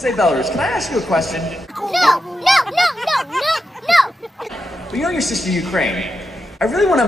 Say, Belarus, can I ask you a question? No, no, no, no, no, no. Well, you know your sister Ukraine. I really want to.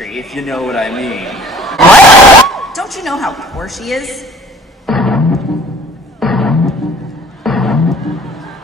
If you know what I mean. Don't you know how poor she is?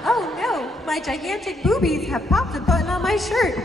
Oh no, my gigantic boobies have popped a button on my shirt.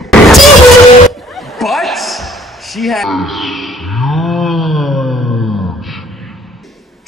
But she had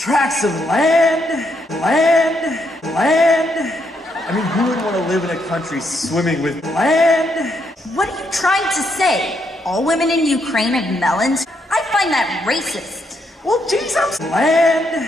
tracts of land, land, land. I mean, who would want to live in a country swimming with land? What are you trying to say? All women in Ukraine have melons? I find that racist. Well, Jesus, land.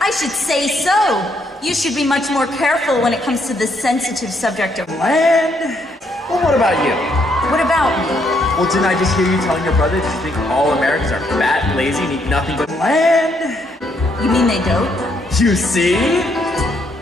I should say so. You should be much more careful when it comes to the sensitive subject of Land. Well, what about you? What about me? Well, didn't I just hear you telling your brother that you think all Americans are fat, and lazy, and eat nothing but land? You mean they don't? You see?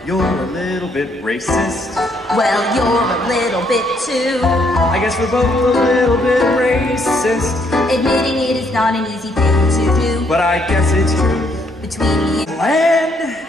You're a little bit racist. Well, you're a little bit too. I guess we're both a little bit racist. Admitting it is not an easy thing to do. But I guess it's true. Between me and.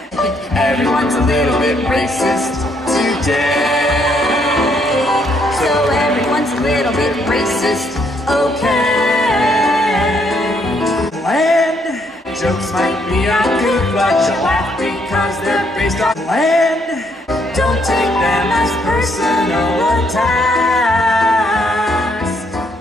Everyone's a little bit racist today. so everyone's a little bit racist. Based on land. Don't take them as personal attacks.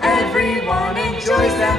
Everyone enjoys them.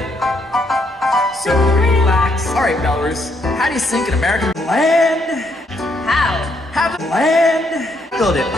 So relax. All right, Belarus. How do you sink an American land? How? Have land. Build it.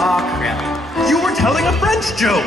Oh, crap. You were telling a French joke.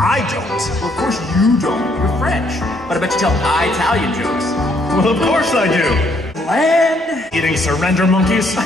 I don't. Well, of course you don't. You're French. But I bet you tell Italian jokes. Well, of course I do. Land. Eating surrender monkeys?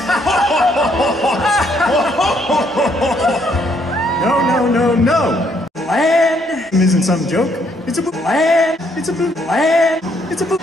no, no, no, no. Land. Isn't some joke? It's a boot. Land. It's a boot. Land. It's a boot.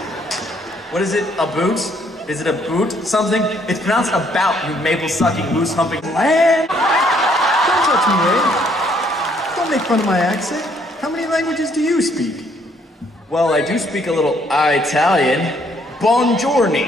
What is it? A boot? Is it a boot? Something? It's pronounced about, you maple sucking, moose humping. Land. Don't touch me? Don't make fun of my accent. How many languages do you speak? Well, I do speak a little Italian. Buongiorno.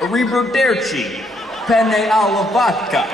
Arrivederci. Penne alla vodka.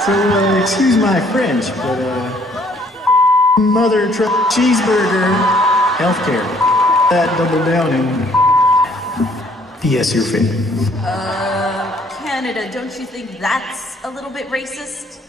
So, uh, excuse my French, but, uh, mother truck cheeseburger, healthcare. That double down in. P.S. You're fit. Canada, don't you think that's a little bit racist?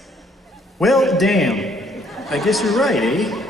Well, damn. I guess you're right, eh?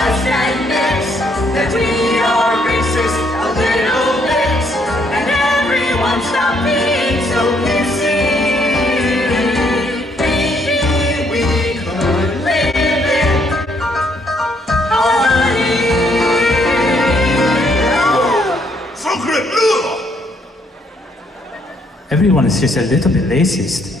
Everyone is just a little bit racist.